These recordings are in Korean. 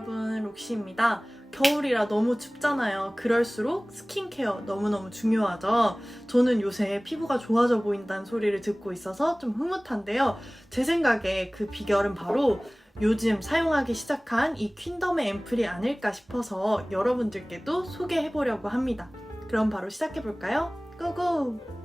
여러분, 록시입니다. 겨울이라 너무 춥잖아요. 그럴수록 스킨케어 너무너무 중요하죠. 저는 요새 피부가 좋아져 보인다는 소리를 듣고 있어서 좀 흐뭇한데요. 제 생각에 그 비결은 바로 요즘 사용하기 시작한 이 퀸덤의 앰플이 아닐까 싶어서 여러분들께도 소개해보려고 합니다. 그럼 바로 시작해볼까요? 고고!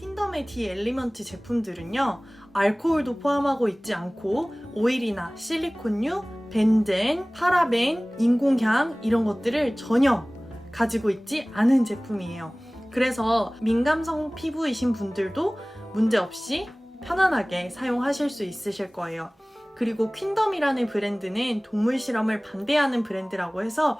퀸덤의 디 엘리먼트 제품들은요, 알코올도 포함하고 있지 않고 오일이나 실리콘유, 벤젠, 파라벤, 인공향 이런 것들을 전혀 가지고 있지 않은 제품이에요. 그래서 민감성 피부이신 분들도 문제없이 편안하게 사용하실 수 있으실 거예요. 그리고 퀸덤이라는 브랜드는 동물 실험을 반대하는 브랜드라고 해서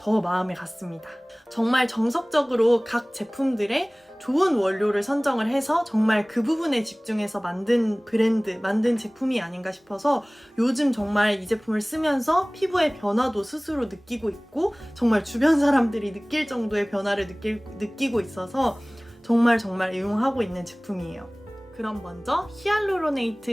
더 마음에 갔습니다. 정말 정석적으로 각 제품들의 좋은 원료를 선정을 해서 정말 그 부분에 집중해서 만든 브랜드, 만든 제품이 아닌가 싶어서 요즘 정말 이 제품을 쓰면서 피부의 변화도 스스로 느끼고 있고 정말 주변 사람들이 느낄 정도의 변화를 느낄, 느끼고 있어서 정말 정말 이용하고 있는 제품이에요. 그럼 먼저 히알루로네이트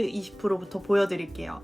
20%부터 보여드릴게요.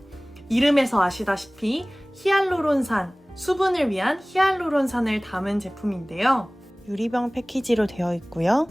이름에서 아시다시피 히알루론산, 수분을 위한 히알루론산을 담은 제품인데요. 유리병 패키지로 되어 있고요.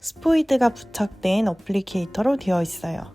스포이드가 부착된 어플리케이터로 되어 있어요.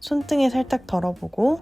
손등에 살짝 덜어보고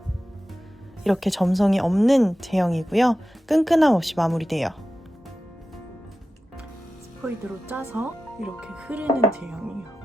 이렇게 점성이 없는 제형이고요. 끈끈함 없이 마무리돼요. 스포이드로 짜서 이렇게 흐르는 제형이에요.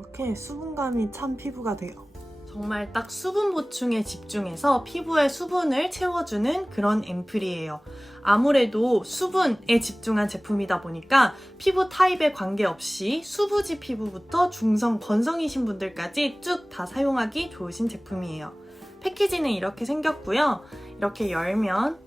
이렇게 수분감이 찬 피부가 돼요. 정말 딱 수분 보충에 집중해서 피부에 수분을 채워주는 그런 앰플이에요. 아무래도 수분에 집중한 제품이다 보니까 피부 타입에 관계없이 수부지 피부부터 중성, 건성이신 분들까지 쭉 다 사용하기 좋으신 제품이에요. 패키지는 이렇게 생겼고요. 이렇게 열면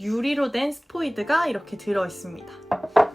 유리로 된 스포이드가 이렇게 들어 있습니다.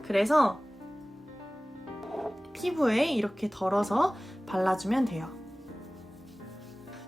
그래서 피부에 이렇게 덜어서 발라주면 돼요.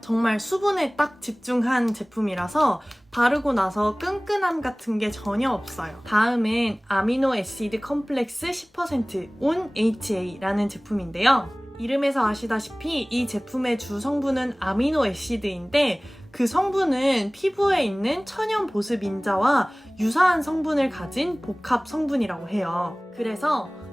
정말 수분에 딱 집중한 제품이라서 바르고 나서 끈끈함 같은 게 전혀 없어요. 다음은 아미노 애시드 컴플렉스 10%온 HA라는 제품인데요. 이름에서 아시다시피 이 제품의 주 성분은 아미노 애시드인데 그 성분은 피부에 있는 천연 보습 인자와 유사한 성분을 가진 복합 성분이라고 해요. 그래서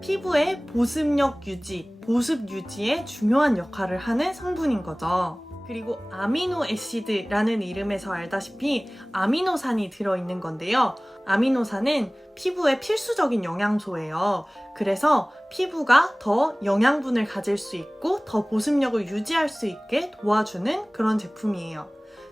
피부의 보습력 유지, 보습 유지에 중요한 역할을 하는 성분인 거죠. 그리고 아미노 애시드라는 이름에서 알다시피 아미노산이 들어있는 건데요. 아미노산은 피부의 필수적인 영양소예요. 그래서 피부가 더 영양분을 가질 수 있고 더 보습력을 유지할 수 있게 도와주는 그런 제품이에요.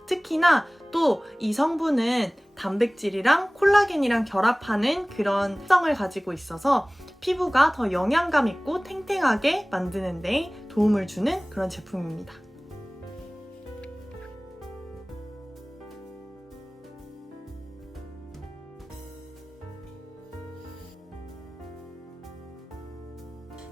특히나 또 이 성분은 단백질이랑 콜라겐이랑 결합하는 그런 특성을 가지고 있어서 피부가 더 영양감 있고 탱탱하게 만드는데 도움을 주는 그런 제품입니다.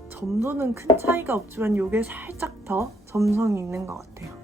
점도는 큰 차이가 없지만 이게 살짝 더 점성이 있는 것 같아요.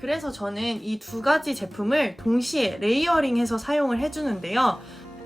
그래서 저는 이 두 가지 제품을 동시에 레이어링해서 사용을 해주는데요.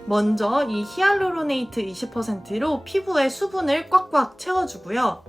먼저 이 히알루로네이트 20%로 피부에 수분을 꽉꽉 채워주고요.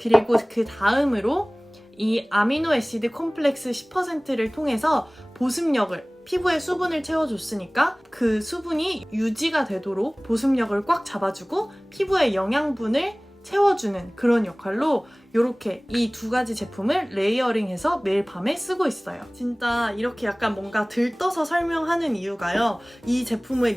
그리고 그 다음으로 이 아미노 애시드 콤플렉스 10%를 통해서 보습력을 피부에 수분을 채워줬으니까 그 수분이 유지가 되도록 보습력을 꽉 잡아주고 피부에 영양분을 채워주는 그런 역할로 이렇게 이 두 가지 제품을 레이어링해서 매일 밤에 쓰고 있어요. 진짜 이렇게 약간 뭔가 들떠서 설명하는 이유가요. 이 제품을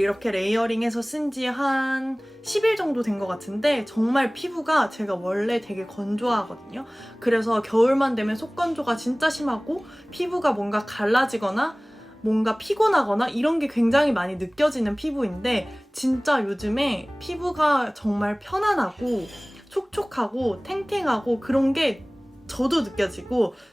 이렇게 레이어링해서 쓴 지 한 10일 정도 된 것 같은데 정말 피부가 제가 원래 되게 건조하거든요. 그래서 겨울만 되면 속건조가 진짜 심하고 피부가 뭔가 갈라지거나 뭔가 피곤하거나 이런 게 굉장히 많이 느껴지는 피부인데 진짜 요즘에 피부가 정말 편안하고 촉촉하고 탱탱하고 그런 게 저도 느껴지고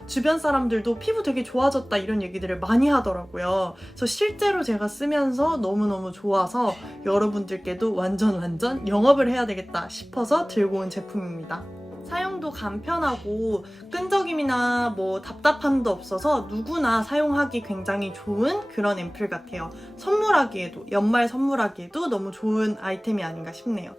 주변 사람들도 피부 되게 좋아졌다 이런 얘기들을 많이 하더라고요. 그래서 실제로 제가 쓰면서 너무너무 좋아서 여러분들께도 완전 완전 영업을 해야 되겠다 싶어서 들고 온 제품입니다. 사용도 간편하고 끈적임이나 뭐 답답함도 없어서 누구나 사용하기 굉장히 좋은 그런 앰플 같아요. 선물하기에도 연말 선물하기에도 너무 좋은 아이템이 아닌가 싶네요.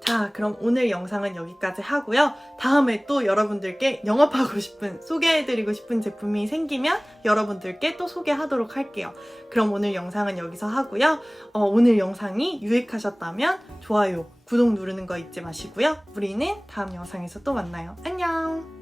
자, 그럼 오늘 영상은 여기까지 하고요. 다음에 또 여러분들께 영업하고 싶은 소개해드리고 싶은 제품이 생기면 여러분들께 또 소개하도록 할게요. 그럼 오늘 영상은 여기서 하고요. 어, 오늘 영상이 유익하셨다면 좋아요, 구독 누르는 거 잊지 마시고요. 우리는 다음 영상에서 또 만나요. 안녕!